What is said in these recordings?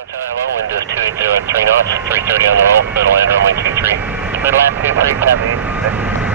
Is 280 at 3 knots, 330 on the roll, middle land runway 23. Midland 23, copy.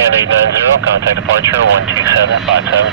Air 890, contact departure 12757.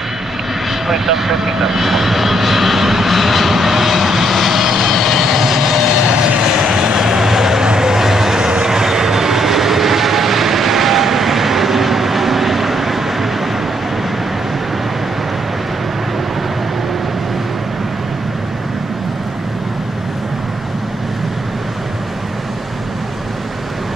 27, 15,